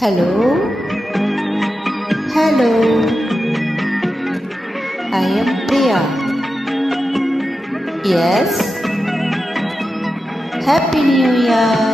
Hello. Hello. I am Priya. Yes. Happy New Year.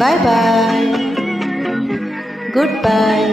Bye bye. Goodbye.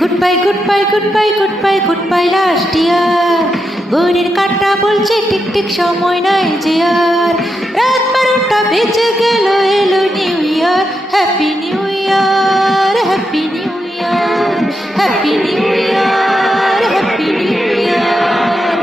Goodbye, goodbye, goodbye, goodbye, goodbye, last year. ঘড়ির কাঁটা বলছে, ঠিক ঠিক সময় নাই যে আর। রাত বারোটা বেজে গেল, এলো new year happy new year happy new year happy new year happy new year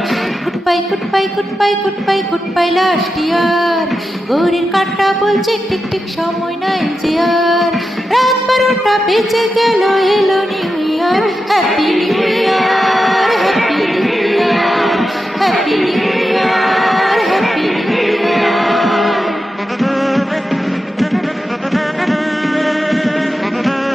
goodbye goodbye goodbye goodbye goodbye last year ঘড়ির কাঁটা বলছে, ঠিক ঠিক সময় নাই যে আর। রাত বারোটা বেজে গেল, এলো new year happy new year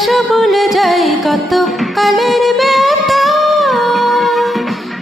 এসো বলে যাই কত কালের ব্যথা।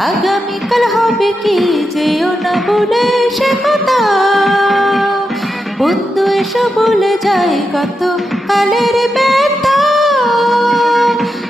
আগামীকাল হবে কি যেও না বলে সে কথা। বন্ধু, এসো বলে যাই কত কালের ব্যথা।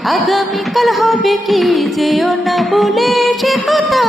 আগামীকাল হবে কি যেও না বলে সে কথা।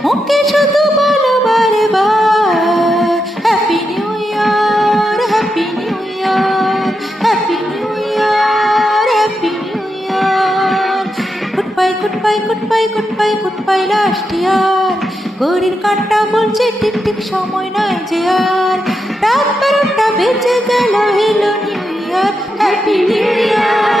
গুড বাই লাস্ট ইয়ার ঘড়ির কাঁটা বলছে টিক টিক সময় নাই যে আর। রাত বারোটা বেঁচে গেল, এলো new year happy new year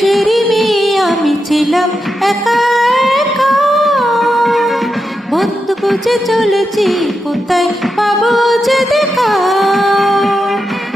দেশেরই মেয়ে আমি ছিলাম একা একা। বন্ধু খুঁজে চলেছি, কোথায় পাবো যে দেখা?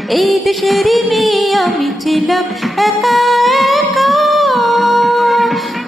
এই দেশেরই মেয়ে আমি ছিলাম একা একা।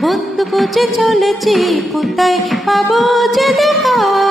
বন্ধু খুঁজে চলেছি, কোথায় পাবো যে দেখা?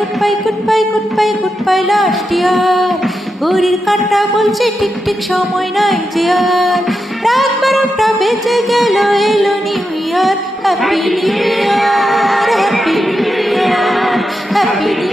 কুটপাই কুটপাই কুটপাই কুটপাই লাস্ট ইয়ার ঘড়ির কাঁটা বলছে, ঠিক ঠিক সময় নাই যে আর। রাত বারোটা বেঁচে গেল, এলো new year happy new year happy new year happy new